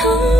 Oh.